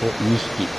お、2匹。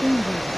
うん